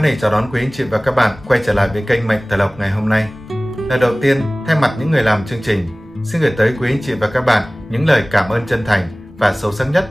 Hoan hỉ chào đón quý anh chị và các bạn quay trở lại với kênh Mệnh Tài Lộc ngày hôm nay. Lời đầu tiên, thay mặt những người làm chương trình, xin gửi tới quý anh chị và các bạn những lời cảm ơn chân thành và sâu sắc nhất.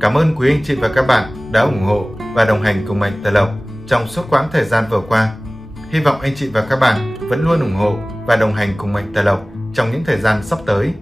Cảm ơn quý anh chị và các bạn đã ủng hộ và đồng hành cùng Mệnh Tài Lộc trong suốt quãng thời gian vừa qua. Hy vọng anh chị và các bạn vẫn luôn ủng hộ và đồng hành cùng Mệnh Tài Lộc trong những thời gian sắp tới.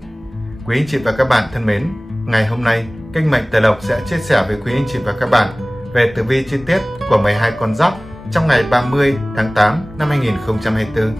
Quý anh chị và các bạn thân mến, ngày hôm nay kênh Mệnh Tài Lộc sẽ chia sẻ với quý anh chị và các bạn về tử vi chi tiết của 12 con giáp trong ngày 30 tháng 8 năm 2024.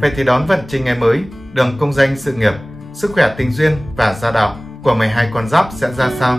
Vậy thì đón vận trình ngày mới, đường công danh sự nghiệp, sức khỏe tình duyên và gia đạo của 12 con giáp sẽ ra sao?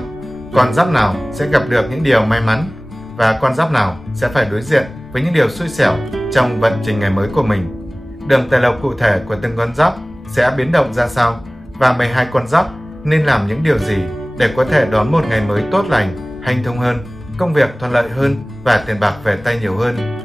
Con giáp nào sẽ gặp được những điều may mắn và con giáp nào sẽ phải đối diện với những điều xui xẻo trong vận trình ngày mới của mình? Đường tài lộc cụ thể của từng con giáp sẽ biến động ra sao và 12 con giáp nên làm những điều gì để có thể đón một ngày mới tốt lành, hanh thông hơn công việc thuận lợi hơn và tiền bạc về tay nhiều hơn.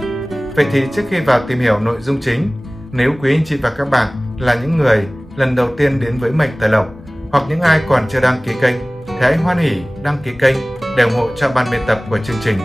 Vậy thì trước khi vào tìm hiểu nội dung chính, nếu quý anh chị và các bạn là những người lần đầu tiên đến với Mệnh Tài Lộc hoặc những ai còn chưa đăng ký kênh, thì hãy hoan hỉ đăng ký kênh để ủng hộ cho ban biên tập của chương trình.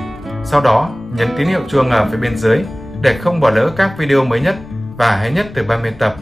Sau đó, nhấn tín hiệu chuông ở phía bên dưới để không bỏ lỡ các video mới nhất và hay nhất từ ban biên tập.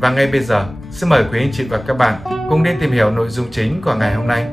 Và ngay bây giờ, xin mời quý anh chị và các bạn cùng đi tìm hiểu nội dung chính của ngày hôm nay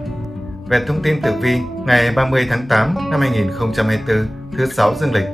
về thông tin tử vi ngày 30 tháng 8 năm 2024, thứ sáu dương lịch.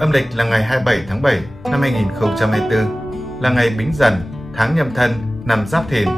Âm lịch là ngày 27 tháng 7 năm 2024, là ngày Bính Dần, tháng Nhâm Thân, năm Giáp Thìn.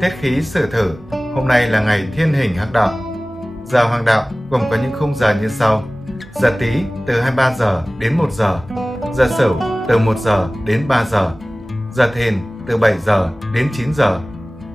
Tiết khí sử thử, hôm nay là ngày Thiên hình hắc đạo. Giờ hoàng đạo gồm có những khung giờ như sau: giờ Tý từ 23 giờ đến 1 giờ, giờ Sửu từ 1 giờ đến 3 giờ, giờ Thìn từ 7 giờ đến 9 giờ,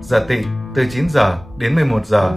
giờ Tỵ từ 9 giờ đến 11 giờ,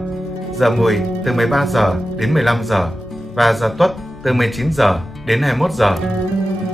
giờ mùi từ 13 giờ đến 15 giờ và giờ tuất từ 19 giờ đến 21 giờ.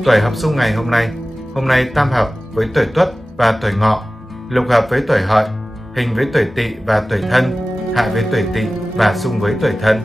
Tuổi hợp xung ngày hôm nay, hôm nay tam hợp với tuổi tuất và tuổi ngọ, lục hợp với tuổi hợi, hình với tuổi tỵ và tuổi thân, hại với tuổi tỵ và xung với tuổi thân.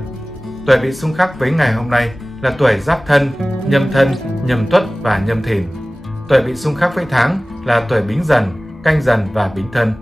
Tuổi bị xung khắc với ngày hôm nay là tuổi giáp thân, nhâm thân, nhâm tuất và nhâm thìn. Tuổi bị xung khắc với tháng là tuổi bính dần, canh dần và bính thân.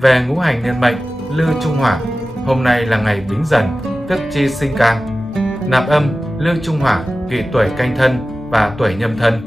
Về ngũ hành niên mệnh, lư trung hỏa Hôm nay là ngày Bính Dần, tức chi sinh can. Nạp âm, lương trung hỏa, kỵ tuổi canh thân và tuổi nhâm thân.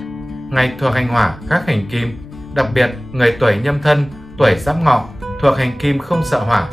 Ngày thuộc hành hỏa khác hành kim, đặc biệt người tuổi nhâm thân, tuổi giáp ngọ, thuộc hành kim không sợ hỏa.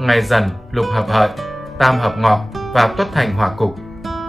Ngày dần, lục hợp hợi, tam hợp ngọ và tuất thành hỏa cục.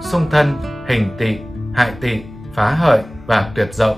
Xung thân, hình tỵ, hại tỵ, phá hợi và tuyệt dậu.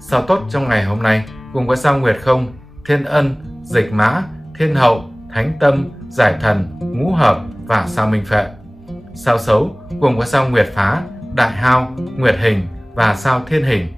Sao tốt trong ngày hôm nay cùng có sao nguyệt không, thiên ân, dịch mã, thiên hậu, thánh tâm, giải thần, ngũ hợp và sao minh phệ. Sao xấu gồm có sao nguyệt phá, đại hao, nguyệt hình và sao thiên hình.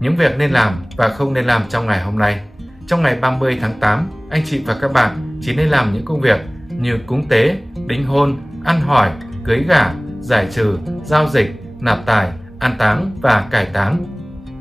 Những việc nên làm và không nên làm trong ngày hôm nay. Trong ngày 30 tháng 8, anh chị và các bạn chỉ nên làm những công việc như cúng tế, đính hôn, ăn hỏi, cưới gả, giải trừ, giao dịch, nạp tài, an táng và cải táng.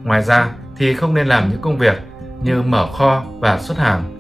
Ngoài ra thì không nên làm những công việc như mở kho và xuất hàng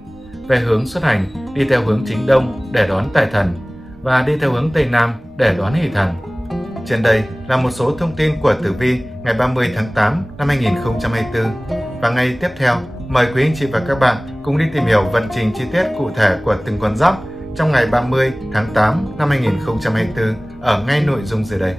về hướng xuất hành đi theo hướng chính đông để đón tài thần và đi theo hướng tây nam để đón hỷ thần. Trên đây là một số thông tin của tử vi ngày 30 tháng 8 năm 2024 và ngày tiếp theo mời quý anh chị và các bạn cùng đi tìm hiểu vận trình chi tiết cụ thể của từng con giáp trong ngày 30 tháng 8 năm 2024 ở ngay nội dung dưới đây.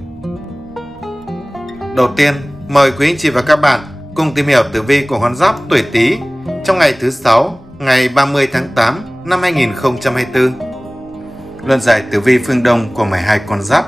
Đầu tiên, mời quý anh chị và các bạn cùng tìm hiểu tử vi của con giáp tuổi Tý trong ngày thứ sáu ngày 30 tháng 8 năm 2024. Luận giải tử vi phương Đông của 12 con giáp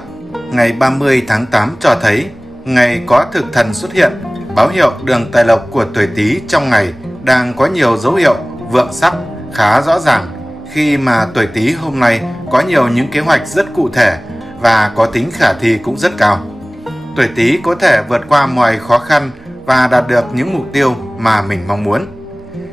ngày 30 tháng 8 cho thấy ngày có thực thần xuất hiện, báo hiệu đường tài lộc của tuổi Tý trong ngày đang có nhiều dấu hiệu vượng sắc khá rõ ràng khi mà tuổi Tý hôm nay có nhiều những kế hoạch rất cụ thể và có tính khả thi cũng rất cao. Tuổi Tý có thể vượt qua mọi khó khăn và đạt được những mục tiêu mà mình mong muốn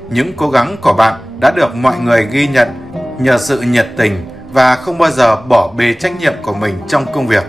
những cố gắng của bạn đã được mọi người ghi nhận nhờ sự nhiệt tình và không bao giờ bỏ bê trách nhiệm của mình trong công việc.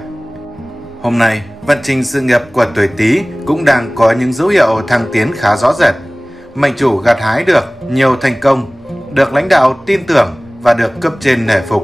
Hôm nay, vận trình sự nghiệp của tuổi Tý cũng đang có những dấu hiệu thăng tiến khá rõ rệt. Mệnh chủ gặt hái được nhiều thành công, được lãnh đạo tin tưởng và được cấp trên nể phục.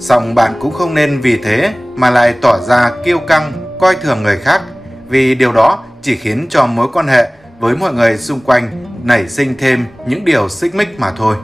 Song bạn cũng không nên vì thế mà lại tỏ ra kiêu căng, coi thường người khác, vì điều đó chỉ khiến cho mối quan hệ với mọi người xung quanh nảy sinh thêm những điều xích mích mà thôi.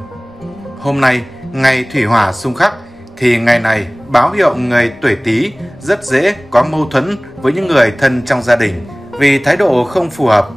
Hôm nay, ngày thủy hỏa xung khắc, thì ngày này báo hiệu người tuổi Tý rất dễ có mâu thuẫn với những người thân trong gia đình vì thái độ không phù hợp.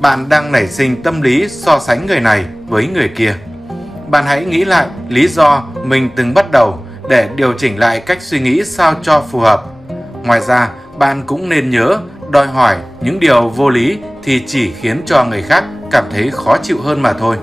Bạn đang nảy sinh tâm lý so sánh người này với người kia. Bạn hãy nghĩ lại lý do mình từng bắt đầu để điều chỉnh lại cách suy nghĩ sao cho phù hợp. Ngoài ra, bạn cũng nên nhớ đòi hỏi những điều vô lý thì chỉ khiến cho người khác cảm thấy khó chịu hơn mà thôi.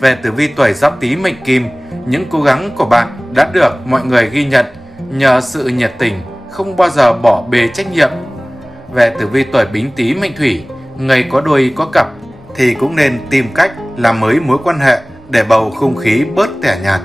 Về tử vi tuổi giáp tý mệnh kim, những cố gắng của bạn đã được mọi người ghi nhận nhờ sự nhiệt tình, không bao giờ bỏ bê trách nhiệm. Về tử vi tuổi bính tý mệnh thủy, người có đôi có cặp thì cũng nên tìm cách làm mới mối quan hệ để bầu không khí bớt tẻ nhạt.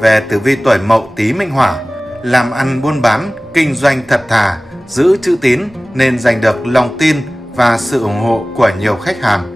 Về tử vi tuổi mậu tý mệnh hỏa, làm ăn buôn bán, kinh doanh thật thà, giữ chữ tín nên giành được lòng tin và sự ủng hộ của nhiều khách hàng.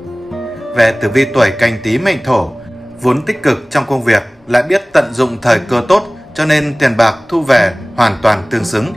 Về tử vi tuổi canh tý mệnh thổ, vốn tích cực trong công việc lại biết tận dụng thời cơ tốt cho nên tiền bạc thu về hoàn toàn tương xứng.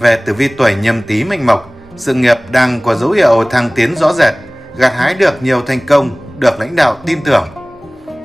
Về tử vi tuổi nhâm tý mệnh mộc, sự nghiệp đang có dấu hiệu thăng tiến rõ rệt, gặt hái được nhiều thành công, được lãnh đạo tin tưởng.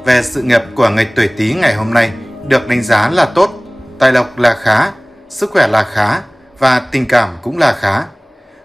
Về sự nghiệp của người tuổi tý ngày hôm nay được đánh giá là tốt, tài lộc là khá, sức khỏe là khá và tình cảm cũng là khá.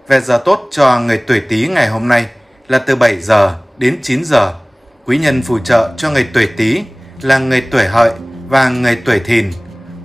Về giờ tốt cho người tuổi Tý ngày hôm nay là từ 7 giờ đến 9 giờ. Quý nhân phù trợ cho người tuổi Tý là người tuổi Hợi và người tuổi Thìn.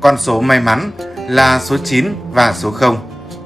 Con số may mắn là số 9 và số 0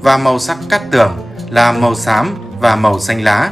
và màu sắc cát tường là màu xám và màu xanh lá.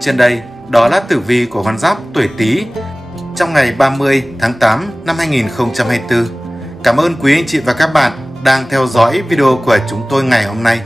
Trên đây, đó là tử vi của con giáp tuổi Tý trong ngày 30 tháng 8 năm 2024. Cảm ơn quý anh chị và các bạn đang theo dõi video của chúng tôi ngày hôm nay.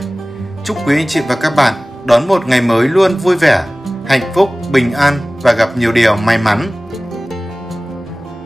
Chúc quý anh chị và các bạn đón một ngày mới luôn vui vẻ, hạnh phúc, bình an và gặp nhiều điều may mắn.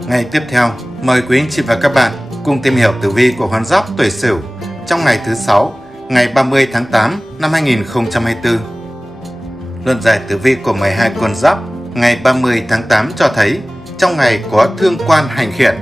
Ngày tiếp theo, mời quý anh chị và các bạn cùng tìm hiểu tử vi của con giáp tuổi Sửu trong ngày thứ sáu, ngày 30 tháng 8 năm 2024. Luận giải tử vi của 12 con giáp ngày 30 tháng 8 cho thấy trong ngày có thương quan hành khiển,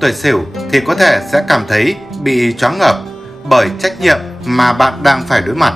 tuổi Sửu thì có thể sẽ cảm thấy bị choáng ngợp bởi trách nhiệm mà bạn đang phải đối mặt.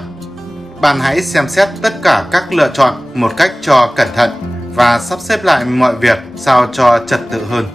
Bạn hãy xem xét tất cả các lựa chọn một cách cho cẩn thận và sắp xếp lại mọi việc sao cho trật tự hơn.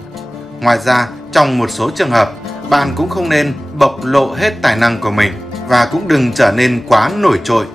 Ngoài ra, trong một số trường hợp, bạn cũng không nên bộc lộ hết tài năng của mình và cũng đừng trở nên quá nổi trội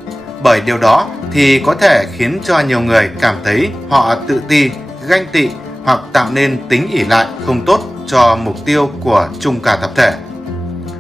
bởi điều đó thì có thể khiến cho nhiều người cảm thấy họ tự ti, ganh tị hoặc tạo nên tính ỉ lại không tốt cho mục tiêu của chung cả tập thể.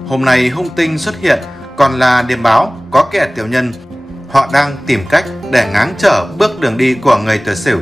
Hôm nay hung tinh xuất hiện còn là điểm báo có kẻ tiểu nhân. Họ đang tìm cách để ngáng trở bước đường đi của người tuổi sửu.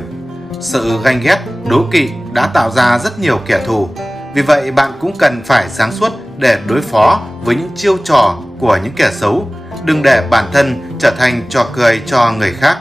Sự ganh ghét, đố kỵ đã tạo ra rất nhiều kẻ thù. Vì vậy bạn cũng cần phải sáng suốt để đối phó với những chiêu trò của những kẻ xấu. Đừng để bản thân trở thành trò cười cho người khác.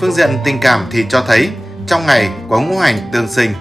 Phương diện tình cảm thì cho thấy trong ngày có ngũ hành tương sinh.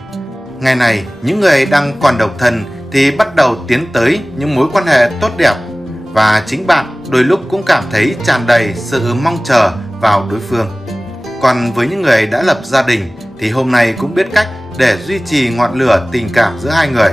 Ngày này, những người đang còn độc thân thì bắt đầu tiến tới những mối quan hệ tốt đẹp và chính bạn đôi lúc cũng cảm thấy tràn đầy sự mong chờ vào đối phương. Còn với những người đã lập gia đình thì hôm nay cũng biết cách để duy trì ngọn lửa tình cảm giữa hai người.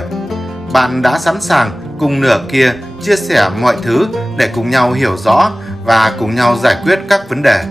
Bạn đã sẵn sàng cùng nửa kia chia sẻ mọi thứ để cùng nhau hiểu rõ và cùng nhau giải quyết các vấn đề.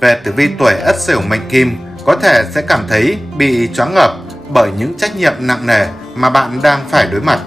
Về tử vi tuổi Ất Sửu mệnh Kim có thể sẽ cảm thấy bị choáng ngợp bởi những trách nhiệm nặng nề mà bạn đang phải đối mặt.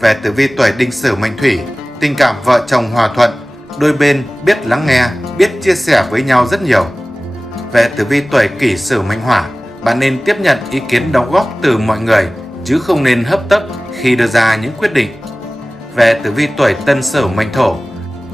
Về tử vi tuổi Đinh Sửu mệnh Thủy, tình cảm vợ chồng hòa thuận, đôi bên biết lắng nghe, biết chia sẻ với nhau rất nhiều. Về tử vi tuổi Kỷ Sửu mệnh Hỏa, bạn nên tiếp nhận ý kiến đóng góp từ mọi người chứ không nên hấp tấp khi đưa ra những quyết định. Về tử vi tuổi Tân Sửu mệnh Thổ,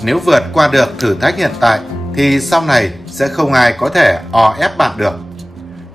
nếu vượt qua được thử thách hiện tại thì sau này sẽ không ai có thể o ép bạn được.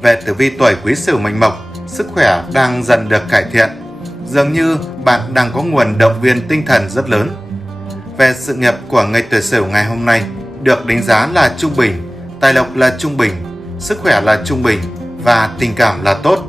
Về tử vi tuổi Quý Sửu mệnh Mộc, sức khỏe đang dần được cải thiện. Dường như bạn đang có nguồn động viên tinh thần rất lớn. Về sự nghiệp của người tuổi Sửu ngày hôm nay được đánh giá là trung bình, tài lộc là trung bình, sức khỏe là trung bình và tình cảm là tốt.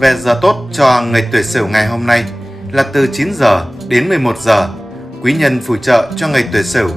Về giờ tốt cho người tuổi Sửu ngày hôm nay là từ 9 giờ đến 11 giờ. Quý nhân phù trợ cho người tuổi Sửu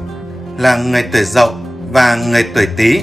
là người tuổi Dậu và người tuổi Tý.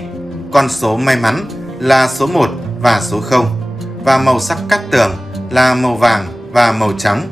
Con số may mắn là số 1 và số 0 và màu sắc cắt tường là màu vàng và màu trắng.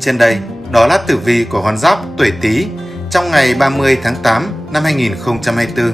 Trên đây, đó là tử vi của con giáp tuổi Tý trong ngày 30 tháng 8 năm 2024.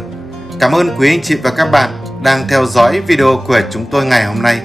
Cảm ơn quý anh chị và các bạn đang theo dõi video của chúng tôi ngày hôm nay.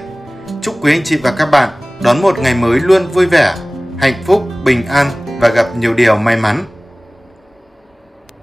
Chúc quý anh chị và các bạn đón một ngày mới luôn vui vẻ, hạnh phúc, bình an và gặp nhiều điều may mắn.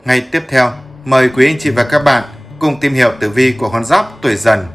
Ngày tiếp theo, Mời quý anh chị và các bạn cùng tìm hiểu tử vi của con giáp tuổi dần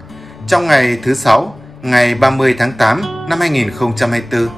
trong ngày thứ sáu, ngày 30 tháng 8 năm 2024.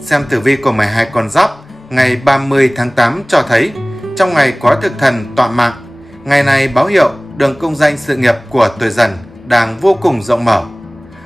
Xem tử vi của 12 con giáp ngày 30 tháng 8 cho thấy trong ngày có thực thần tọa mạng, ngày này báo hiệu đường công danh sự nghiệp của tuổi dần đang vô cùng rộng mở.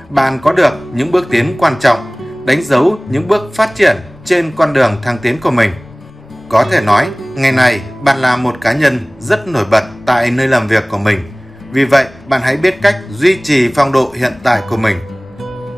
Bạn có được những bước tiến quan trọng, đánh dấu những bước phát triển trên con đường thăng tiến của mình. Có thể nói, ngày này bạn là một cá nhân rất nổi bật tại nơi làm việc của mình. Vì vậy, bạn hãy biết cách duy trì phong độ hiện tại của mình.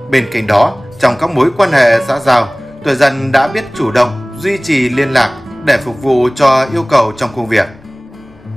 Bên cạnh đó, trong các mối quan hệ xã giao, tuổi dần đã biết chủ động duy trì liên lạc để phục vụ cho yêu cầu trong công việc.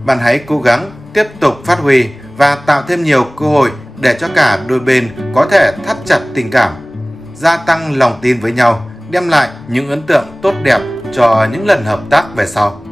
Bạn hãy cố gắng tiếp tục phát huy và tạo thêm nhiều cơ hội để cho cả đôi bên có thể thắt chặt tình cảm, gia tăng lòng tin với nhau, đem lại những ấn tượng tốt đẹp cho những lần hợp tác về sau.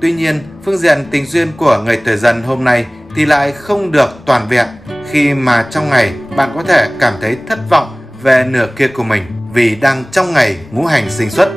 Tuy nhiên, phương diện tình duyên của người tuổi dần hôm nay thì lại không được toàn vẹn khi mà trong ngày bạn có thể cảm thấy thất vọng về nửa kia của mình vì đang trong ngày ngũ hành sinh xuất.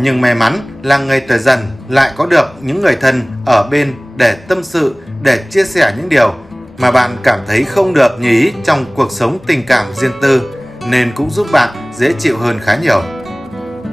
Nhưng may mắn là người tuổi dần lại có được những người thân ở bên để tâm sự, để chia sẻ những điều mà bạn cảm thấy không được như ý trong cuộc sống tình cảm riêng tư nên cũng giúp bạn dễ chịu hơn khá nhiều.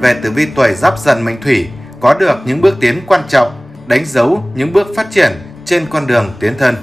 Về tử vi tuổi giáp dần mệnh thủy có được những bước tiến quan trọng, đánh dấu những bước phát triển trên con đường tiến thân.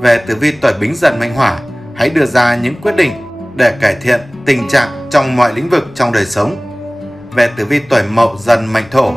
Về tử vi tuổi bính dần mệnh hỏa, hãy đưa ra những quyết định để cải thiện tình trạng trong mọi lĩnh vực trong đời sống. Về tử vi tuổi mậu dần mệnh thổ,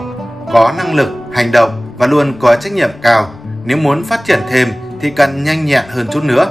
có năng lực, hành động và luôn có trách nhiệm cao. Nếu muốn phát triển thêm thì cần nhanh nhẹn hơn chút nữa.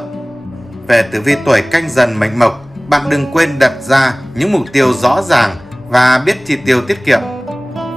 Về tử vi tuổi canh dần mệnh mộc, bạn đừng quên đặt ra những mục tiêu rõ ràng và biết chi tiêu tiết kiệm.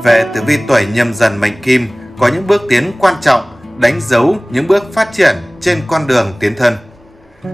Về tử vi tuổi nhâm dần mệnh kim, có những bước tiến quan trọng đánh dấu những bước phát triển trên con đường tiến thân.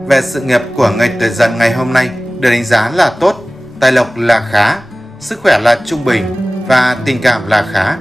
Về sự nghiệp của người tuổi dần ngày hôm nay được đánh giá là tốt, tài lộc là khá, sức khỏe là trung bình và tình cảm là khá.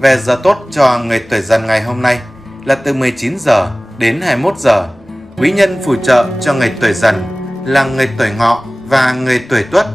Về giờ tốt cho người tuổi dần ngày hôm nay là từ 19 giờ đến 21 giờ. Quý nhân phù trợ cho người tuổi dần là người tuổi ngọ và người tuổi tuất.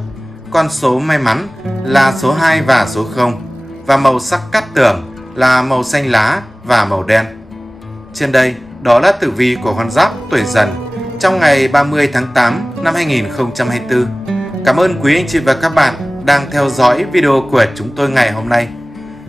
Con số may mắn là số 2 và số 0 và màu sắc cát tường là màu xanh lá và màu đen. Trên đây, đó là tử vi của con giáp tuổi dần trong ngày 30 tháng 8 năm 2024. Cảm ơn quý anh chị và các bạn đang theo dõi video của chúng tôi ngày hôm nay.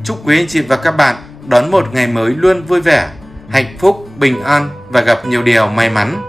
Chúc quý anh chị và các bạn đón một ngày mới luôn vui vẻ, hạnh phúc, bình an và gặp nhiều điều may mắn.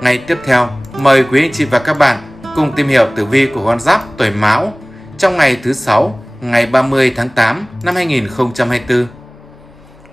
Ngày tiếp theo, mời quý anh chị và các bạn cùng tìm hiểu tử vi của con giáp tuổi Mão trong ngày thứ sáu, ngày 30 tháng 8 năm 2024.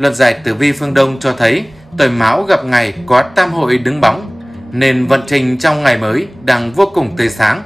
Luật giải tử vi phương Đông cho thấy tuổi Mão gặp ngày có tam hội đứng bóng, nên vận trình trong ngày mới đang vô cùng tươi sáng.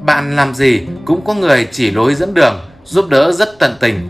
Bạn làm gì cũng có người chỉ lối dẫn đường, giúp đỡ rất tận tình.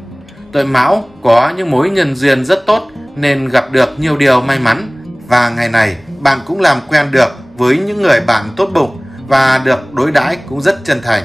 Tuổi Mão có những mối nhân duyên rất tốt nên gặp được nhiều điều may mắn và ngày này bạn cũng làm quen được với những người bạn tốt bụng và được đối đãi cũng rất chân thành.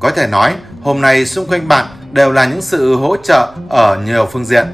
Có thể nói hôm nay xung quanh bạn đều là những sự hỗ trợ ở nhiều phương diện.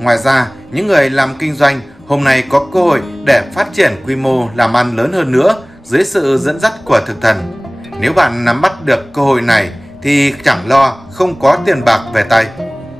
Ngoài ra, những người làm kinh doanh hôm nay có cơ hội để phát triển quy mô làm ăn lớn hơn nữa dưới sự dẫn dắt của thực thần. Nếu bạn nắm bắt được cơ hội này thì chẳng lo không có tiền bạc về tay.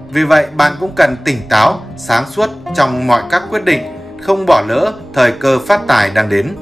Vì vậy bạn cũng cần tỉnh táo, sáng suốt trong mọi các quyết định, không bỏ lỡ thời cơ phát tài đang đến.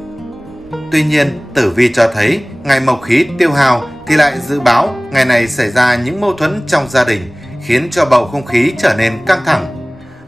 Tuy nhiên, tử vi cho thấy ngày mộc khí tiêu hao thì lại dự báo ngày này xảy ra những mâu thuẫn trong gia đình, khiến cho bầu không khí trở nên căng thẳng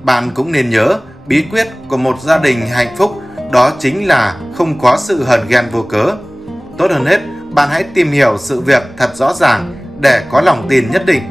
bạn cũng nên nhớ bí quyết của một gia đình hạnh phúc đó chính là không có sự hờn ghen vô cớ. Tốt hơn hết, bạn hãy tìm hiểu sự việc thật rõ ràng để có lòng tin nhất định.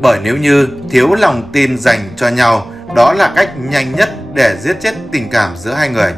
Bởi nếu như thiếu lòng tin dành cho nhau, đó là cách nhanh nhất để giết chết tình cảm giữa hai người.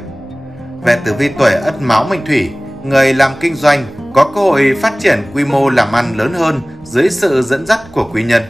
Về tử vi tuổi ất máu mệnh thủy, người làm kinh doanh có cơ hội phát triển quy mô làm ăn lớn hơn dưới sự dẫn dắt của quý nhân.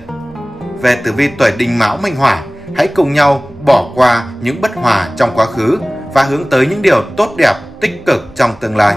Về tử vi tuổi đinh mão mệnh hỏa, hãy cùng nhau bỏ qua những bất hòa trong quá khứ và hướng tới những điều tốt đẹp, tích cực trong tương lai.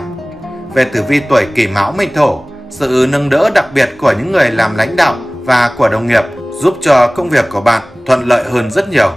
Về tử vi tuổi kỷ mão mệnh thổ, sự nâng đỡ đặc biệt của những người làm lãnh đạo và của đồng nghiệp giúp cho công việc của bạn thuận lợi hơn rất nhiều.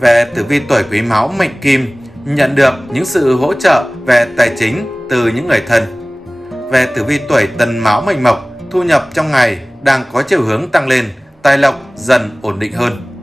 Về tử vi tuổi quý mão mệnh kim, nhận được những sự hỗ trợ về tài chính từ những người thân. Về tử vi tuổi tân mão mệnh mộc, thu nhập trong ngày đang có chiều hướng tăng lên, tài lộc dần ổn định hơn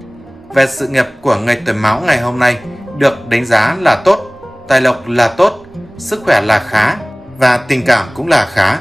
về sự nghiệp của người tuổi máu ngày hôm nay được đánh giá là tốt, tài lộc là tốt, sức khỏe là khá và tình cảm cũng là khá.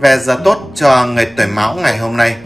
Về giờ tốt cho người tuổi máu ngày hôm nay,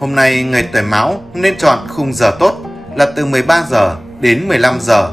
hôm nay người tuổi máu nên chọn khung giờ tốt là từ 13 giờ đến 15 giờ.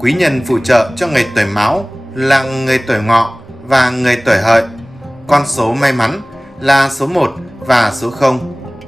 Quý nhân phù trợ cho người tuổi máu là người tuổi ngọ và người tuổi hợi. Con số may mắn là số 1 và số 0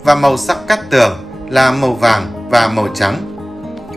và màu sắc cắt tường là màu vàng và màu trắng.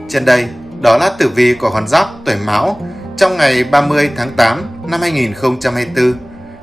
Trên đây, đó là tử vi của con giáp tuổi Mão trong ngày 30 tháng 8 năm 2024.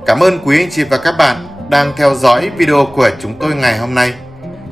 Cảm ơn quý anh chị và các bạn đang theo dõi video của chúng tôi ngày hôm nay.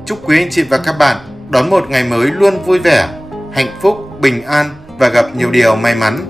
Chúc quý anh chị và các bạn đón một ngày mới luôn vui vẻ, hạnh phúc, bình an và gặp nhiều điều may mắn.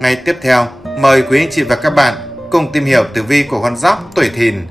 Ngày tiếp theo, mời quý anh chị và các bạn cùng tìm hiểu tử vi của con giáp tuổi thìn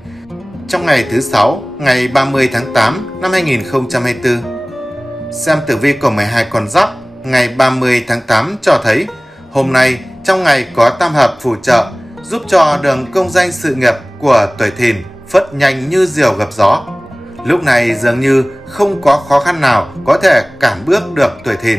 trong ngày thứ sáu, ngày 30 tháng 8 năm 2024. Xem tử vi của 12 con giáp ngày 30 tháng 8 cho thấy hôm nay trong ngày có tam hợp phù trợ giúp cho đường công danh sự nghiệp của tuổi thìn phất nhanh như diều gặp gió. Lúc này dường như không có khó khăn nào có thể cản bước được tuổi thìn.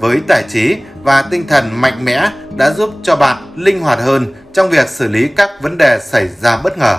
Với tài trí và tinh thần mạnh mẽ đã giúp cho bạn linh hoạt hơn trong việc xử lý các vấn đề xảy ra bất ngờ.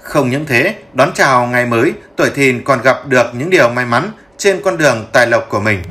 Không những thế, đón chào ngày mới, tuổi thìn còn gặp được những điều may mắn trên con đường tài lộc của mình.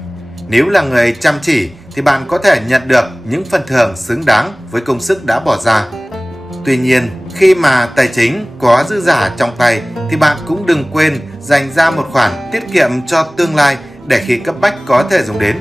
Nếu là người chăm chỉ thì bạn có thể nhận được những phần thưởng xứng đáng với công sức đã bỏ ra. Tuy nhiên, khi mà tài chính có dư giả trong tay thì bạn cũng đừng quên dành ra một khoản tiết kiệm cho tương lai để khi cấp bách có thể dùng đến.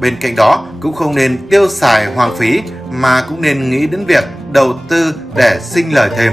Bên cạnh đó cũng không nên tiêu xài hoang phí mà cũng nên nghĩ đến việc đầu tư để sinh lời thêm.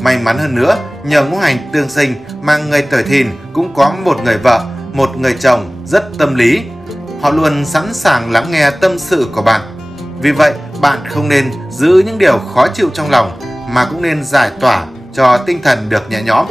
May mắn hơn nữa, nhờ ngũ hành tương sinh mà người tuổi thìn cũng có một người vợ, một người chồng rất tâm lý. Họ luôn sẵn sàng lắng nghe tâm sự của bạn. Vì vậy, bạn không nên giữ những điều khó chịu trong lòng mà cũng nên giải tỏa cho tinh thần được nhẹ nhõm.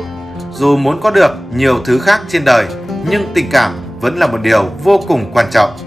Dù muốn có được nhiều thứ khác trên đời, nhưng tình cảm vẫn là một điều vô cùng quan trọng.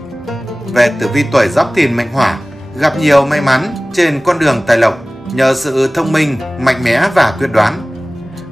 Về tử vi tuổi giáp thìn mệnh hỏa, gặp nhiều may mắn trên con đường tài lộc nhờ sự thông minh, mạnh mẽ và quyết đoán.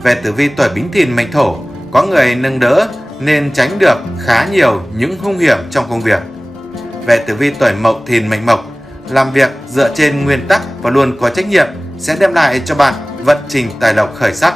Về tử vi tuổi bính thìn mệnh thổ, có người nâng đỡ nên tránh được khá nhiều những hung hiểm trong công việc. Về tử vi tuổi mậu thìn mệnh mộc, làm việc dựa trên nguyên tắc và luôn có trách nhiệm sẽ đem lại cho bạn vận trình tài lộc khởi sắc.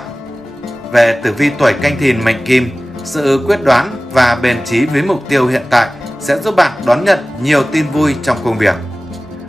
Về tử vi tuổi canh thìn mệnh kim, sự quyết đoán và bền trí với mục tiêu hiện tại sẽ giúp bạn đón nhận nhiều tin vui trong công việc.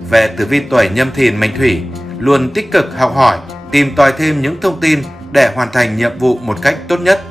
Về tử vi tuổi nhâm thìn mệnh thủy, luôn tích cực học hỏi, tìm tòi thêm những thông tin để hoàn thành nhiệm vụ một cách tốt nhất.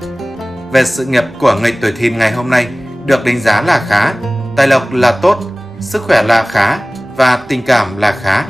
Về sự nghiệp của người tuổi thìn ngày hôm nay được đánh giá là khá, tài lộc là tốt, sức khỏe là khá và tình cảm là khá.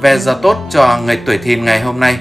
Về giờ tốt cho người tuổi thìn ngày hôm nay,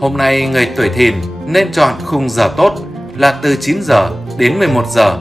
hôm nay người tuổi thìn nên chọn khung giờ tốt là từ 9 giờ đến 11 giờ.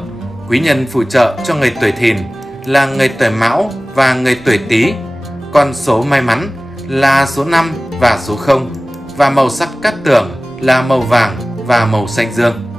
Quý nhân phù trợ cho người tuổi thìn là người tuổi mão và người tuổi tý. Con số may mắn là số 5 và số 0 và màu sắc cát tường là màu vàng và màu xanh dương.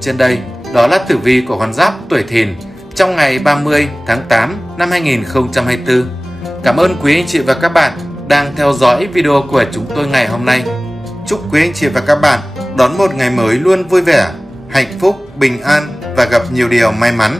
Trên đây, đó là tử vi của con giáp tuổi thìn trong ngày 30 tháng 8 năm 2024. Cảm ơn quý anh chị và các bạn đang theo dõi video của chúng tôi ngày hôm nay. Chúc quý anh chị và các bạn đón một ngày mới luôn vui vẻ, hạnh phúc, bình an và gặp nhiều điều may mắn.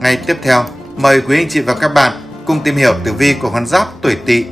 Ngày tiếp theo, mời quý anh chị và các bạn cùng tìm hiểu tử vi của con giáp tuổi tỵ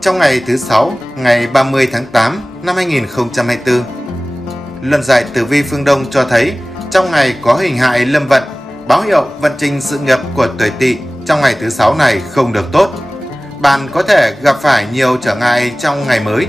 trong ngày thứ sáu, ngày 30 tháng 8 năm 2024. Luận giải tử vi phương Đông cho thấy trong ngày có hình hại lâm vận, báo hiệu vận trình sự nghiệp của tuổi tỵ trong ngày thứ sáu này không được tốt. Bạn có thể gặp phải nhiều trở ngại trong ngày mới.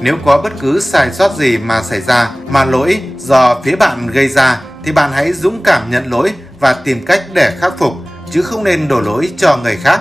Nếu có bất cứ sai sót gì mà xảy ra mà lỗi do phía bạn gây ra thì bạn hãy dũng cảm nhận lỗi và tìm cách để khắc phục chứ không nên đổ lỗi cho người khác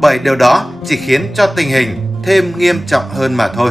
bởi điều đó chỉ khiến cho tình hình thêm nghiêm trọng hơn mà thôi.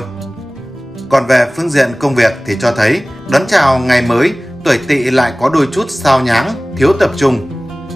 Còn về phương diện công việc thì cho thấy đón chào ngày mới tuổi tỵ lại có đôi chút sao nháng, thiếu tập trung.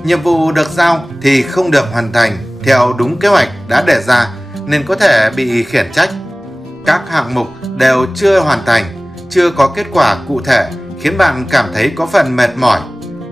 Nhiệm vụ được giao thì không được hoàn thành theo đúng kế hoạch đã đề ra nên có thể bị khiển trách. Các hạng mục đều chưa hoàn thành, chưa có kết quả cụ thể khiến bạn cảm thấy có phần mệt mỏi.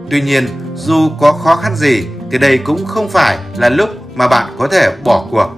Tuy nhiên, dù có khó khăn gì thì đây cũng không phải là lúc mà bạn có thể bỏ cuộc.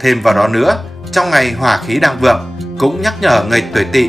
Thêm vào đó nữa, trong ngày hỏa khí đang vượng cũng nhắc nhở người tuổi tỵ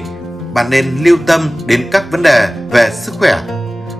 bạn nên lưu tâm đến các vấn đề về sức khỏe.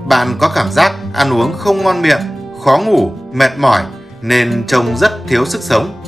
bạn có cảm giác ăn uống không ngon miệng, khó ngủ, mệt mỏi nên trông rất thiếu sức sống.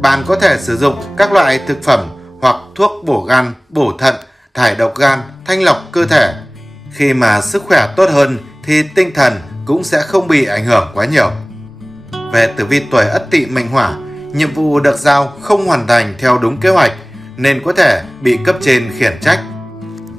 Bạn có thể sử dụng các loại thực phẩm hoặc thuốc bổ gan, bổ thận, thải độc gan, thanh lọc cơ thể. Khi mà sức khỏe tốt hơn thì tinh thần cũng sẽ không bị ảnh hưởng quá nhiều. Về tử vi tuổi Ất Tỵ mệnh Hỏa, nhiệm vụ được giao không hoàn thành theo đúng kế hoạch nên có thể bị cấp trên khiển trách.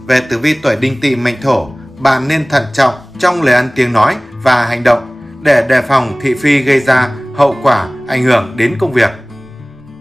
Về tử vi tuổi Đinh Tỵ mệnh Thổ, bạn nên thận trọng trong lời ăn tiếng nói và hành động để đề phòng thị phi gây ra hậu quả ảnh hưởng đến công việc.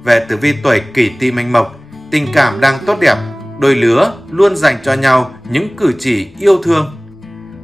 Về tử vi tuổi Kỷ Tỵ mệnh Mộc, tình cảm đang tốt đẹp, đôi lứa luôn dành cho nhau những cử chỉ yêu thương.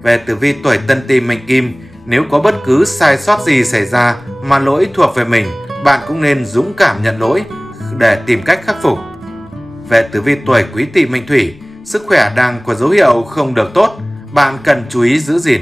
Về tử vi tuổi Tân Tỵ mệnh Kim, nếu có bất cứ sai sót gì xảy ra mà lỗi thuộc về mình, bạn cũng nên dũng cảm nhận lỗi để tìm cách khắc phục. Về tử vi tuổi Quý Tỵ mệnh Thủy, sức khỏe đang có dấu hiệu không được tốt, bạn cần chú ý giữ gìn.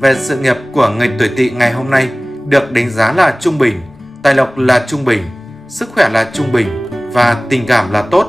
Về sự nghiệp của người tuổi Tỵ ngày hôm nay được đánh giá là trung bình, tài lộc là trung bình, sức khỏe là trung bình và tình cảm là tốt.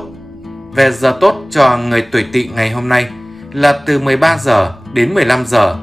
Về giờ tốt cho người tuổi Tỵ ngày hôm nay là từ 13 giờ đến 15 giờ.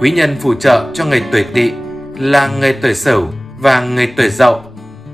Quý nhân phù trợ cho người tuổi Tỵ là người tuổi Sửu và người tuổi Dậu.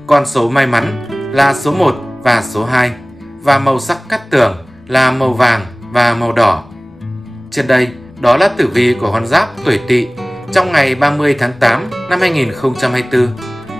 Con số may mắn là số 1 và số 2 và màu sắc cắt tường là màu vàng và màu đỏ. Trên đây, đó là tử vi của con giáp tuổi Tỵ trong ngày 30 tháng 8 năm 2024.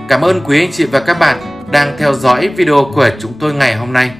Cảm ơn quý anh chị và các bạn đang theo dõi video của chúng tôi ngày hôm nay.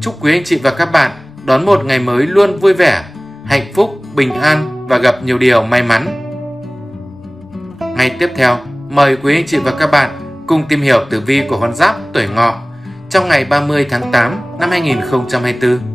Chúc quý anh chị và các bạn đón một ngày mới luôn vui vẻ, hạnh phúc, bình an và gặp nhiều điều may mắn. Ngày tiếp theo, mời quý anh chị và các bạn cùng tìm hiểu tử vi của con giáp tuổi ngọ trong ngày 30 tháng 8 năm 2024.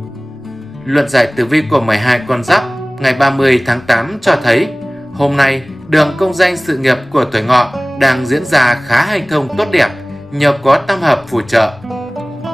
Luận giải tử vi của 12 con giáp ngày 30 tháng 8 cho thấy hôm nay đường công danh sự nghiệp của tuổi ngọ đang diễn ra khá hành thông tốt đẹp nhờ có tam hợp phù trợ.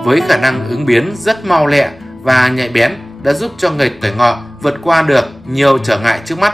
Với khả năng ứng biến rất mau lẹ và nhạy bén đã giúp cho người tuổi ngọ vượt qua được nhiều trở ngại trước mắt.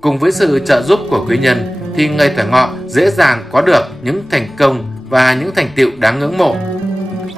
Cùng với sự trợ giúp của quý nhân thì người tuổi ngọ dễ dàng có được những thành công và những thành tựu đáng ngưỡng mộ.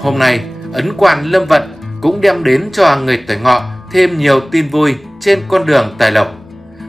Hôm nay, ấn quan lâm vận cũng đem đến cho người tuổi ngọ thêm nhiều tin vui trên con đường tài lộc.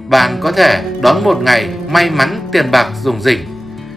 Bạn có thể đón một ngày may mắn tiền bạc dùng rỉnh.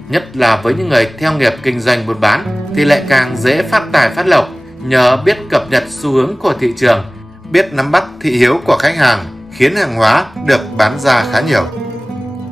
Nhất là với những người theo nghiệp kinh doanh buôn bán thì lại càng dễ phát tài phát lộc nhờ biết cập nhật xu hướng của thị trường, biết nắm bắt thị hiếu của khách hàng khiến hàng hóa được bán ra khá nhiều.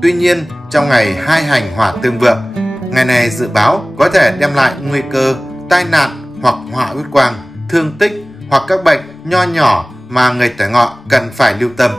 Tuy nhiên, trong ngày hai hành hỏa tương vượng, ngày này dự báo có thể đem lại nguy cơ tai nạn hoặc họa huyết quang, thương tích hoặc các bệnh nho nhỏ mà người tuổi ngọ cần phải lưu tâm.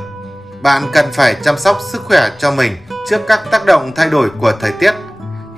Bạn cần phải chăm sóc sức khỏe cho mình trước các tác động thay đổi của thời tiết.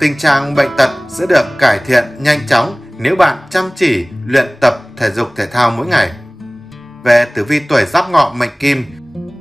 Tình trạng bệnh tật sẽ được cải thiện nhanh chóng nếu bạn chăm chỉ luyện tập thể dục thể thao mỗi ngày. Về tử vi tuổi giáp ngọ mệnh kim,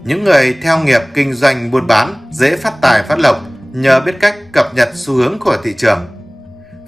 những người theo nghiệp kinh doanh buôn bán dễ phát tài phát lộc nhờ biết cách cập nhật xu hướng của thị trường.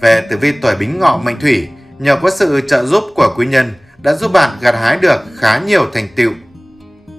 Về tử vi tuổi bính ngọ mệnh thủy, nhờ có sự trợ giúp của quý nhân đã giúp bạn gặt hái được khá nhiều thành tựu.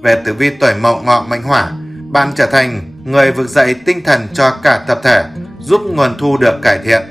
Về tử vi tuổi mậu ngọ mệnh hỏa, bạn trở thành người vực dậy tinh thần cho cả tập thể, giúp nguồn thu được cải thiện.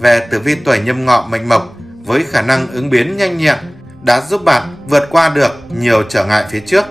Về tử vi tuổi nhâm ngọ mệnh mộc, với khả năng ứng biến nhanh nhẹn, đã giúp bạn vượt qua được nhiều trở ngại phía trước.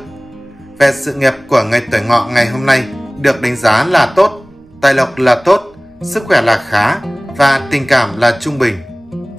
Về sự nghiệp của ngày tuổi ngọ ngày hôm nay được đánh giá là tốt, tài lộc là tốt, sức khỏe là khá và tình cảm là trung bình.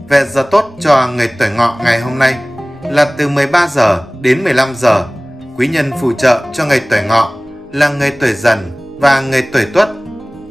Về giờ tốt cho người tuổi ngọ ngày hôm nay là từ 13 giờ đến 15 giờ. Quý nhân phù trợ cho ngày tuổi ngọ là người tuổi dần và người tuổi tuất.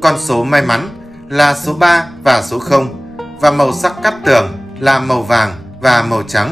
Con số may mắn là số 3 và số 0 và màu sắc cắt tường là màu vàng và màu trắng.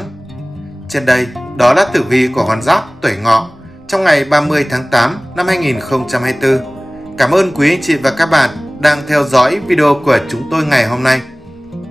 Trên đây, đó là tử vi của con giáp tuổi ngọ trong ngày 30 tháng 8 năm 2024. Cảm ơn quý anh chị và các bạn đang theo dõi video của chúng tôi ngày hôm nay.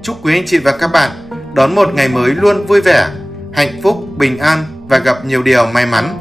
Chúc quý anh chị và các bạn đón một ngày mới luôn vui vẻ, hạnh phúc, bình an và gặp nhiều điều may mắn.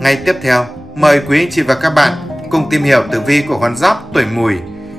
Ngay tiếp theo, mời quý anh chị và các bạn cùng tìm hiểu tử vi của con giáp tuổi mùi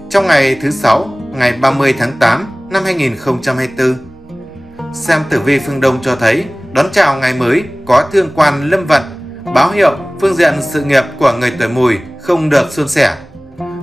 trong ngày thứ sáu, ngày 30 tháng 8 năm 2024. Xem tử vi phương Đông cho thấy đón chào ngày mới có thương quan lâm vận, báo hiệu phương diện sự nghiệp của người tuổi mùi không được suôn sẻ.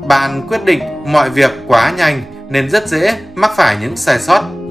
Bạn quyết định mọi việc quá nhanh nên rất dễ mắc phải những sai sót.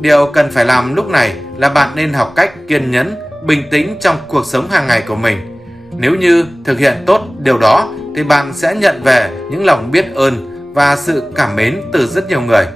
Điều cần phải làm lúc này là bạn nên học cách kiên nhẫn, bình tĩnh trong cuộc sống hàng ngày của mình. Nếu như thực hiện tốt điều đó thì bạn sẽ nhận về những lòng biết ơn và sự cảm mến từ rất nhiều người.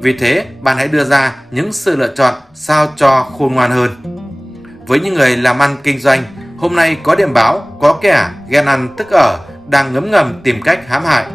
Vì thế, bạn hãy đưa ra những sự lựa chọn sao cho khôn ngoan hơn. Với những người làm ăn kinh doanh, hôm nay có điểm báo có kẻ ghen ăn tức ở đang ngấm ngầm tìm cách hãm hại.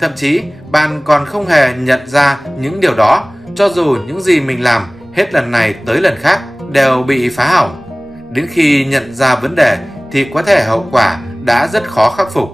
Thậm chí, bạn còn không hề nhận ra những điều đó cho dù những gì mình làm hết lần này tới lần khác đều bị phá hỏng. Đến khi nhận ra vấn đề thì có thể hậu quả đã rất khó khắc phục.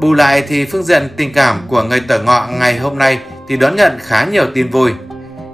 Bù lại thì phương diện tình cảm của người tuổi ngọ ngày hôm nay thì đón nhận khá nhiều tin vui.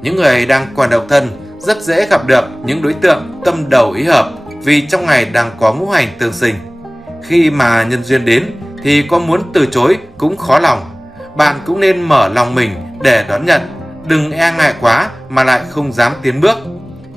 Những người đang còn độc thân rất dễ gặp được những đối tượng tâm đầu ý hợp vì trong ngày đang có ngũ hành tương sinh. Khi mà nhân duyên đến thì có muốn từ chối cũng khó lòng. Bạn cũng nên mở lòng mình để đón nhận, đừng e ngại quá mà lại không dám tiến bước.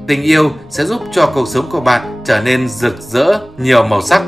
Tình yêu sẽ giúp cho cuộc sống của bạn trở nên rực rỡ, nhiều màu sắc.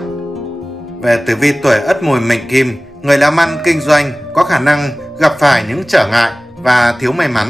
Về tử vi tuổi Ất Mùi Mệnh Kim, người làm ăn kinh doanh có khả năng gặp phải những trở ngại và thiếu may mắn.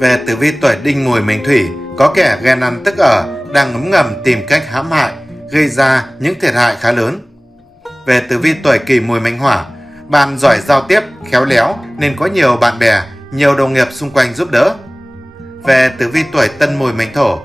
Về tử vi tuổi Đinh Mùi Mệnh Thủy, có kẻ ghen ăn tức ở đang ngấm ngầm tìm cách hãm hại, gây ra những thiệt hại khá lớn. Về tử vi tuổi Kỷ Mùi Mệnh Hỏa, bạn giỏi giao tiếp, khéo léo nên có nhiều bạn bè, nhiều đồng nghiệp xung quanh giúp đỡ. Về tử vi tuổi Tân Mùi Mệnh Thổ,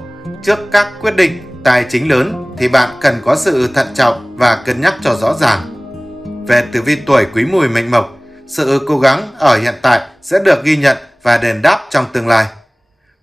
trước các quyết định tài chính lớn thì bạn cần có sự thận trọng và cân nhắc cho rõ ràng. Về tử vi tuổi Quý Mùi Mệnh Mộc, sự cố gắng ở hiện tại sẽ được ghi nhận và đền đáp trong tương lai.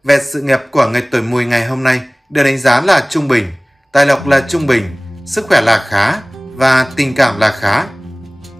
Về sự nghiệp của người tuổi Mùi ngày hôm nay được đánh giá là trung bình, tài lộc là trung bình, sức khỏe là khá và tình cảm là khá.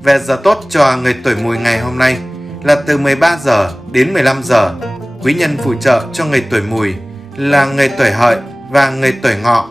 Về giờ tốt cho người tuổi Mùi ngày hôm nay là từ 13 giờ đến 15 giờ. Quý nhân phù trợ cho người tuổi Mùi là người tuổi Hợi và người tuổi Ngọ.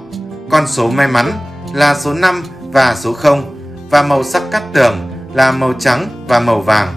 Con số may mắn là số 5 và số 0 và màu sắc cắt tường là màu trắng và màu vàng.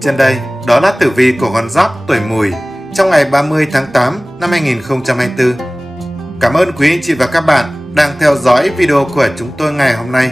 Trên đây, đó là tử vi của con giáp tuổi mùi trong ngày 30 tháng 8 năm 2024. Cảm ơn quý anh chị và các bạn đang theo dõi video của chúng tôi ngày hôm nay.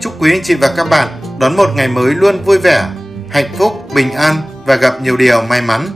Chúc quý anh chị và các bạn đón một ngày mới luôn vui vẻ, hạnh phúc, bình an và gặp nhiều điều may mắn.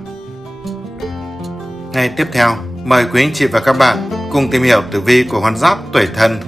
Ngày tiếp theo, mời quý anh chị và các bạn cùng tìm hiểu tử vi của con giáp tuổi thân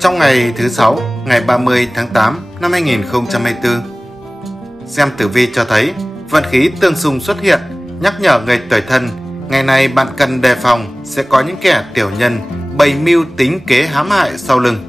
trong ngày thứ sáu, ngày 30 tháng 8 năm 2024. Xem tử vi cho thấy vận khí tương xung xuất hiện, nhắc nhở người tuổi thân, ngày này bạn cần đề phòng sẽ có những kẻ tiểu nhân bày mưu tính kế hãm hại sau lưng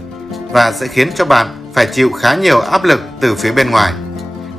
và sẽ khiến cho bạn phải chịu khá nhiều áp lực từ phía bên ngoài.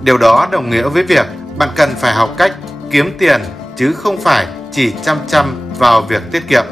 Điều đó đồng nghĩa với việc bạn cần phải học cách kiếm tiền chứ không phải chỉ chăm chăm vào việc tiết kiệm.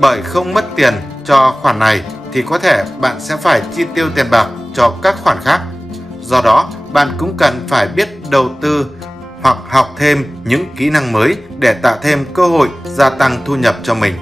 Bởi không mất tiền cho khoản này thì có thể bạn sẽ phải chi tiêu tiền bạc cho các khoản khác. Do đó, bạn cũng cần phải biết đầu tư hoặc học thêm những kỹ năng mới để tạo thêm cơ hội gia tăng thu nhập cho mình.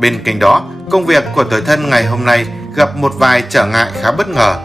Bên cạnh đó, công việc của tuổi thân ngày hôm nay gặp một vài trở ngại khá bất ngờ.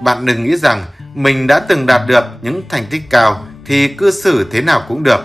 Bạn đừng nghĩ rằng mình đã từng đạt được những thành tích cao thì cư xử thế nào cũng được.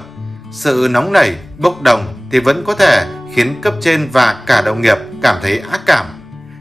Sự nóng nảy, bốc đồng thì vẫn có thể khiến cấp trên và cả đồng nghiệp cảm thấy ác cảm.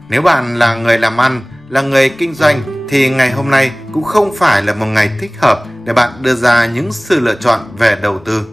Nếu bạn là người làm ăn, là người kinh doanh thì ngày hôm nay cũng không phải là một ngày thích hợp để bạn đưa ra những sự lựa chọn về đầu tư.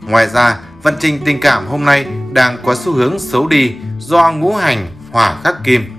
Ngoài ra, vận trình tình cảm hôm nay đang có xu hướng xấu đi do ngũ hành hỏa khắc kim.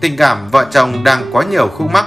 Tình cảm vợ chồng đang có nhiều khúc mắc,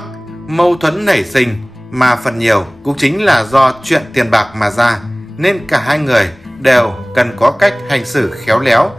mâu thuẫn nảy sinh mà phần nhiều cũng chính là do chuyện tiền bạc mà ra, nên cả hai người đều cần có cách hành xử khéo léo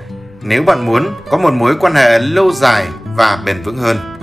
nếu bạn muốn có một mối quan hệ lâu dài và bền vững hơn.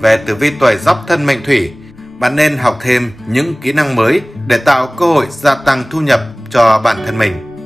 Về tử vi tuổi giáp thân mệnh thủy, bạn nên học thêm những kỹ năng mới để tạo cơ hội gia tăng thu nhập cho bản thân mình.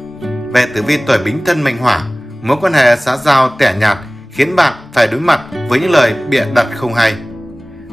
Về tử vi tuổi bính thân mệnh hỏa, mối quan hệ xã giao tẻ nhạt khiến bạn phải đối mặt với những lời bịa đặt không hay.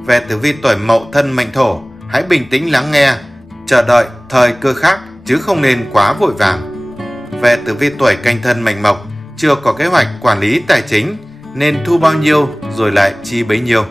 Về tử vi tuổi mậu thân mệnh thổ, hãy bình tĩnh lắng nghe, chờ đợi thời cơ khác chứ không nên quá vội vàng. Về tử vi tuổi canh thân mệnh mộc, chưa có kế hoạch quản lý tài chính nên thu bao nhiêu rồi lại chi bấy nhiêu.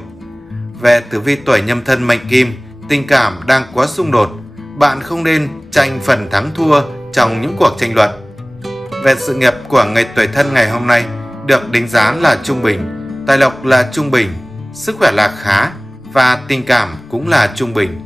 Về tử vi tuổi nhâm thân mệnh kim, tình cảm đang quá xung đột, bạn không nên tranh phần thắng thua trong những cuộc tranh luận. Về sự nghiệp của người tuổi thân ngày hôm nay được đánh giá là trung bình, tài lộc là trung bình, sức khỏe là khá và tình cảm cũng là trung bình.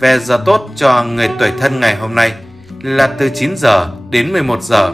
Về giờ tốt cho người tuổi thân ngày hôm nay là từ 9 giờ đến 11 giờ.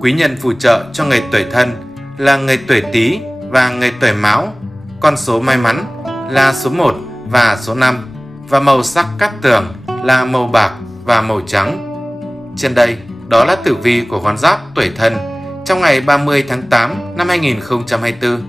Quý nhân phù trợ cho người tuổi thân là người tuổi Tý và người tuổi Mão. Con số may mắn là số 1 và số 5. và màu sắc cát tường là màu bạc và màu trắng. Trên đây, đó là tử vi của con giáp tuổi thân trong ngày 30 tháng 8 năm 2024.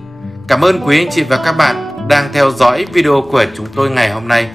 Cảm ơn quý anh chị và các bạn đang theo dõi video của chúng tôi ngày hôm nay.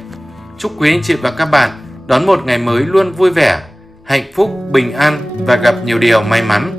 Chúc quý anh chị và các bạn đón một ngày mới luôn vui vẻ, hạnh phúc, bình an và gặp nhiều điều may mắn.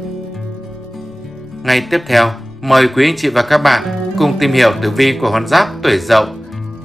Ngày tiếp theo, mời quý anh chị và các bạn cùng tìm hiểu tử vi của con giáp tuổi Dậu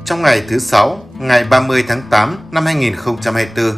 trong ngày thứ sáu, ngày 30 tháng 8 năm 2024.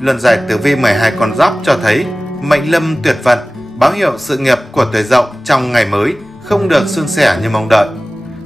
Luận giải tử vi 12 con giáp cho thấy mệnh lâm tuyệt vận, báo hiệu sự nghiệp của tuổi Dậu trong ngày mới không được suôn sẻ như mong đợi.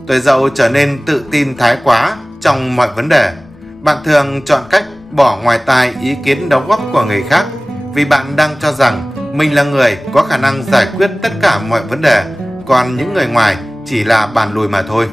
Tuổi Dậu trở nên tự tin thái quá trong mọi vấn đề. Bạn thường chọn cách bỏ ngoài tai ý kiến đóng góp của người khác vì bạn đang cho rằng mình là người có khả năng giải quyết tất cả mọi vấn đề, còn những người ngoài chỉ là bàn lùi mà thôi.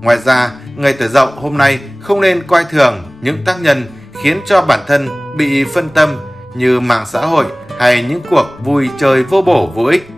Ngoài ra, người tuổi dậu hôm nay không nên coi thường những tác nhân khiến cho bản thân bị phân tâm như mạng xã hội hay những cuộc vui chơi vô bổ vô ích.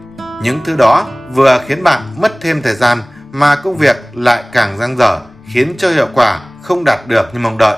Những thứ đó vừa khiến bạn mất thêm thời gian mà công việc lại càng dang dở khiến cho hiệu quả không đạt được như mong đợi.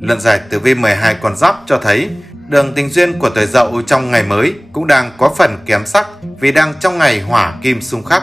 Luận giải tử vi 12 con giáp cho thấy đường tình duyên của tuổi dậu trong ngày mới cũng đang có phần kém sắc vì đang trong ngày hỏa kim xung khắc.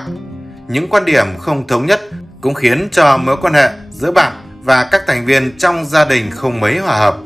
Những quan điểm không thống nhất cũng khiến cho mối quan hệ giữa bạn và các thành viên trong gia đình không mấy hòa hợp.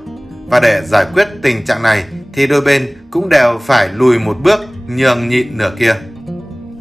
Và để giải quyết tình trạng này thì đôi bên cũng đều phải lùi một bước nhường nhịn nửa kia.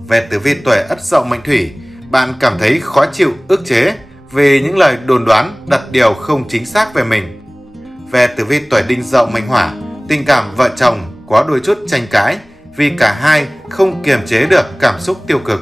Về tử vi tuổi Ất Dậu mệnh Thủy, bạn cảm thấy khó chịu, ức chế vì những lời đồn đoán đặt điều không chính xác về mình. Về tử vi tuổi Đinh Dậu mệnh Hỏa, tình cảm vợ chồng có đôi chút tranh cãi vì cả hai không kiềm chế được cảm xúc tiêu cực.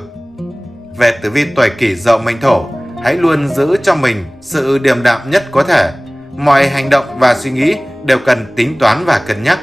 Về tử vi tuổi Kỷ Dậu mệnh Thổ, hãy luôn giữ cho mình sự điềm đạm nhất có thể. Mọi hành động và suy nghĩ đều cần tính toán và cân nhắc.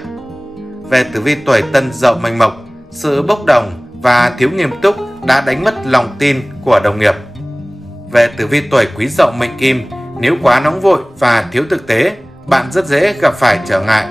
Về tử vi tuổi Tân Dậu mệnh Mộc, sự bốc đồng và thiếu nghiêm túc đã đánh mất lòng tin của đồng nghiệp. Về tử vi tuổi Quý Dậu mệnh Kim, nếu quá nóng vội và thiếu thực tế, bạn rất dễ gặp phải trở ngại.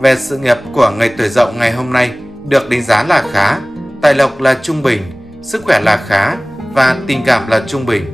Về sự nghiệp của người tuổi Dậu ngày hôm nay được đánh giá là khá, tài lộc là trung bình, sức khỏe là khá và tình cảm là trung bình.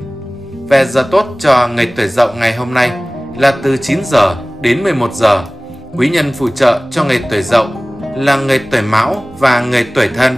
Về giờ tốt cho người tuổi Dậu ngày hôm nay là từ 9 giờ đến 11 giờ. Quý nhân phù trợ cho người tuổi Dậu là người tuổi Mão và người tuổi Thân.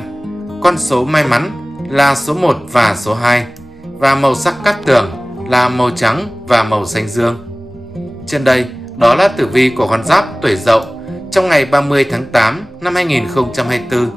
Con số may mắn là số 1 và số 2 và màu sắc cát tường là màu trắng và màu xanh dương. Trên đây, đó là tử vi của con giáp tuổi Dậu trong ngày 30 tháng 8 năm 2024.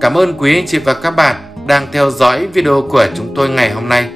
Cảm ơn quý anh chị và các bạn đang theo dõi video của chúng tôi ngày hôm nay.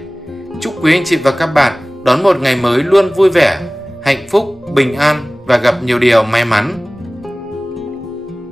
Chúc quý anh chị và các bạn đón một ngày mới luôn vui vẻ, hạnh phúc, bình an và gặp nhiều điều may mắn.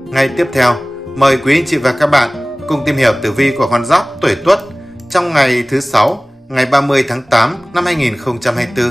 Ngày tiếp theo, mời quý anh chị và các bạn cùng tìm hiểu tử vi của con giáp tuổi Tuất trong ngày thứ sáu, ngày 30 tháng 8 năm 2024.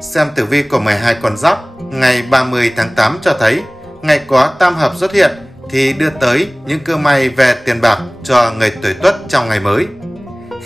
Xem tử vi của 12 con giáp ngày 30 tháng 8 cho thấy ngày có tam hợp xuất hiện thì đưa tới những cơ may về tiền bạc cho người tuổi tuất trong ngày mới.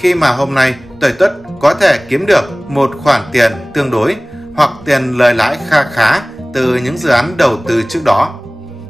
Khi mà hôm nay tuổi tuất có thể kiếm được một khoản tiền tương đối hoặc tiền lời lãi kha khá từ những dự án đầu tư trước đó.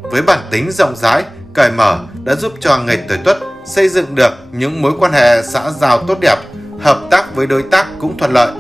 Với bản tính rộng rãi, cởi mở đã giúp cho người tuổi tuất xây dựng được những mối quan hệ xã giao tốt đẹp, hợp tác với đối tác cũng thuận lợi.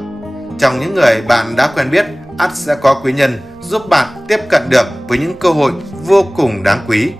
Trong những người bạn đã quen biết, ắt sẽ có quý nhân giúp bạn tiếp cận được với những cơ hội vô cùng đáng quý.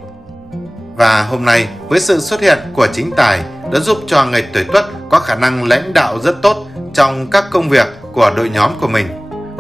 Và hôm nay với sự xuất hiện của chính tài đã giúp cho người tuổi tuất có khả năng lãnh đạo rất tốt trong các công việc của đội nhóm của mình.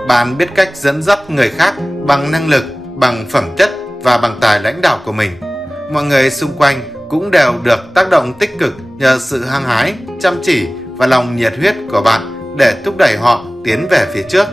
Bạn biết cách dẫn dắt người khác bằng năng lực, bằng phẩm chất và bằng tài lãnh đạo của mình. Mọi người xung quanh cũng đều được tác động tích cực nhờ sự hăng hái, chăm chỉ và lòng nhiệt huyết của bạn để thúc đẩy họ tiến về phía trước.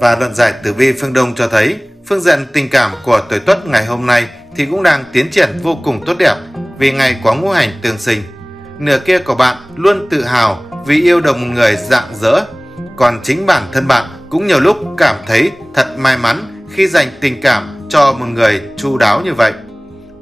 Và luận giải tử vi phương Đông cho thấy phương diện tình cảm của tuổi tuất ngày hôm nay thì cũng đang tiến triển vô cùng tốt đẹp vì ngày có ngũ hành tương sinh. Nửa kia của bạn luôn tự hào vì yêu đồng một người dạng dỡ, còn chính bản thân bạn cũng nhiều lúc cảm thấy thật may mắn khi dành tình cảm cho một người chu đáo như vậy.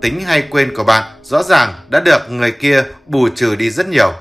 Tính hay quên của bạn rõ ràng đã được người kia bù trừ đi rất nhiều.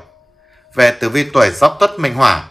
Về tử vi tuổi giáp tuất mệnh hỏa,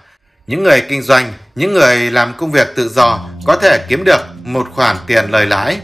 những người kinh doanh, những người làm công việc tự do có thể kiếm được một khoản tiền lời lãi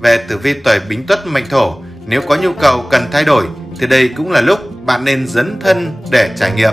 về tử vi tuổi bính tuất mệnh thổ, nếu có nhu cầu cần thay đổi thì đây cũng là lúc bạn nên dấn thân để trải nghiệm.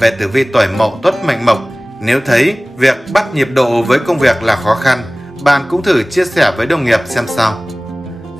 Về tử vi tuổi mậu tuất mệnh mộc, Nếu thấy việc bắt nhịp độ với công việc là khó khăn, bạn cũng thử chia sẻ với đồng nghiệp xem sao.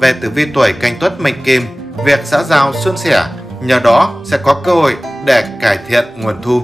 Về tử vi tuổi canh tuất mệnh kim, việc xã giao suôn sẻ, nhờ đó sẽ có cơ hội để cải thiện nguồn thu.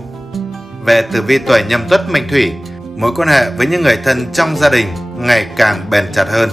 Về tử vi tuổi nhâm tuất mệnh thủy, mối quan hệ với những người thân trong gia đình ngày càng bền chặt hơn.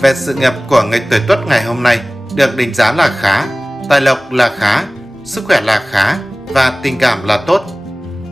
Về sự nghiệp của người tuổi tuất ngày hôm nay được đánh giá là khá, tài lộc là khá, sức khỏe là khá và tình cảm là tốt.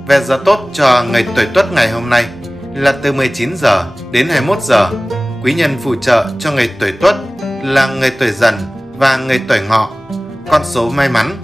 Về giờ tốt cho người tuổi tuất ngày hôm nay là từ 19 giờ đến 21 giờ. Quý nhân phù trợ cho người tuổi tuất là người tuổi dần và người tuổi ngọ. Con số may mắn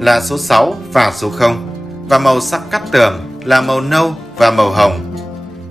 là số 6 và số 0 và màu sắc cắt tường là màu nâu và màu hồng.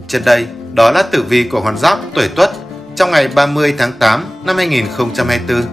Trên đây, đó là tử vi của con giáp tuổi tuất trong ngày 30 tháng 8 năm 2024.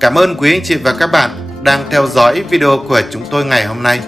Cảm ơn quý anh chị và các bạn đang theo dõi video của chúng tôi ngày hôm nay.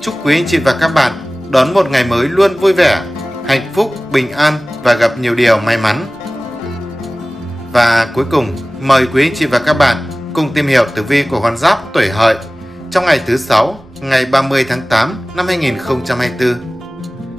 Chúc quý anh chị và các bạn đón một ngày mới luôn vui vẻ, hạnh phúc, bình an và gặp nhiều điều may mắn. Và cuối cùng, mời quý anh chị và các bạn cùng tìm hiểu tử vi của con giáp tuổi hợi trong ngày thứ sáu, ngày 30 tháng 8 năm 2024.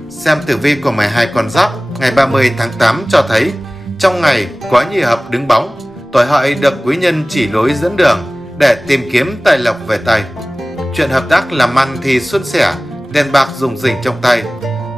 Xem tử vi của 12 con giáp ngày 30 tháng 8 cho thấy trong ngày quá nhị hợp đứng bóng, tuổi hợi được quý nhân chỉ lối dẫn đường để tìm kiếm tài lộc về tay. Chuyện hợp tác làm ăn thì suôn sẻ, đèn bạc dùng dình trong tay.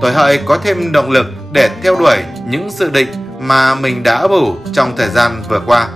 Tuổi hợi có thêm động lực để theo đuổi những dự định mà mình đã bủ trong thời gian vừa qua.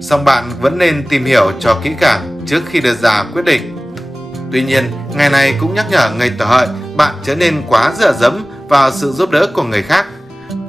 Song bạn vẫn nên tìm hiểu cho kỹ càng trước khi đưa ra quyết định. Tuy nhiên, ngày này cũng nhắc nhở người tuổi hợi bạn trở nên quá dựa dẫm vào sự giúp đỡ của người khác.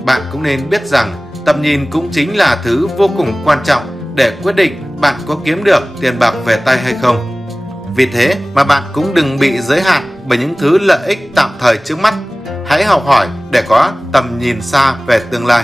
Bạn cũng nên biết rằng tầm nhìn cũng chính là thứ vô cùng quan trọng để quyết định bạn có kiếm được tiền bạc về tay hay không. Vì thế mà bạn cũng đừng bị giới hạn bởi những thứ lợi ích tạm thời trước mắt. Hãy học hỏi để có tầm nhìn xa về tương lai.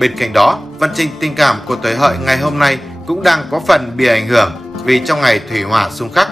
Bên cạnh đó, vận trình tình cảm của tuổi hợi ngày hôm nay cũng đang có phần bị ảnh hưởng vì trong ngày thủy hỏa xung khắc.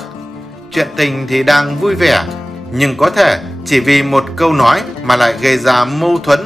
Chuyện tình thì đang vui vẻ, nhưng có thể chỉ vì một câu nói mà lại gây ra mâu thuẫn.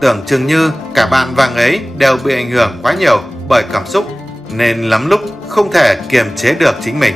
Tưởng chừng như cả bạn và người ấy đều bị ảnh hưởng quá nhiều bởi cảm xúc, nên lắm lúc không thể kiềm chế được chính mình.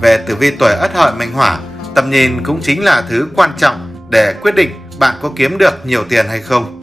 Về tử vi tuổi ất hợi mệnh hỏa, tầm nhìn cũng chính là thứ quan trọng để quyết định bạn có kiếm được nhiều tiền hay không.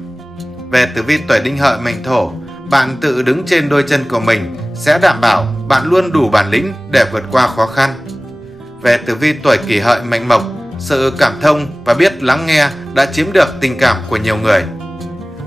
Về tử vi tuổi đinh hợi mệnh thổ, bạn tự đứng trên đôi chân của mình sẽ đảm bảo bạn luôn đủ bản lĩnh để vượt qua khó khăn. Về tử vi tuổi kỷ hợi mệnh mộc, sự cảm thông và biết lắng nghe đã chiếm được tình cảm của nhiều người.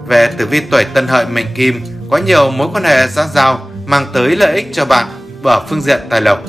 Về tử vi tuổi tân hợi mệnh kim, có nhiều mối quan hệ xã giao mang tới lợi ích cho bạn ở phương diện tài lộc.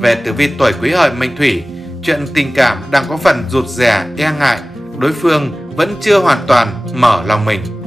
Về tử vi tuổi quý hợi mệnh thủy, chuyện tình cảm đang có phần rụt rè, e ngại, đối phương vẫn chưa hoàn toàn mở lòng mình.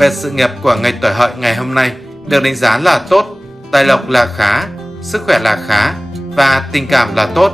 Về sự nghiệp của ngày tuổi hợi ngày hôm nay được đánh giá là tốt, tài lộc là khá, sức khỏe là khá và tình cảm là tốt.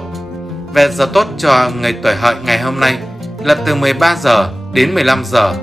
Về giờ tốt cho ngày tuổi hợi ngày hôm nay là từ 13 giờ đến 15 giờ.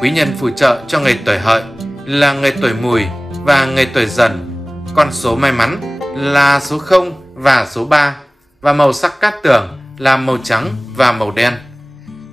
Quý nhân phù trợ cho ngày tuổi hợi là ngày tuổi mùi và ngày tuổi dần. Con số may mắn là số 0 và số 3 và màu sắc cát tường là màu trắng và màu đen.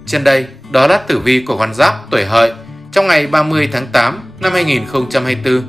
Trên đây, đó là tử vi của con giáp tuổi hợi trong ngày 30 tháng 8 năm 2024.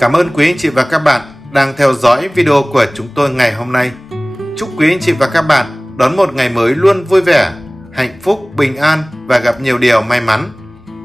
Cảm ơn quý anh chị và các bạn đang theo dõi video của chúng tôi ngày hôm nay. Chúc quý anh chị và các bạn đón một ngày mới luôn vui vẻ, hạnh phúc, bình an và gặp nhiều điều may mắn.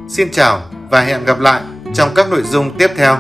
Xin chào và hẹn gặp lại trong các nội dung tiếp theo.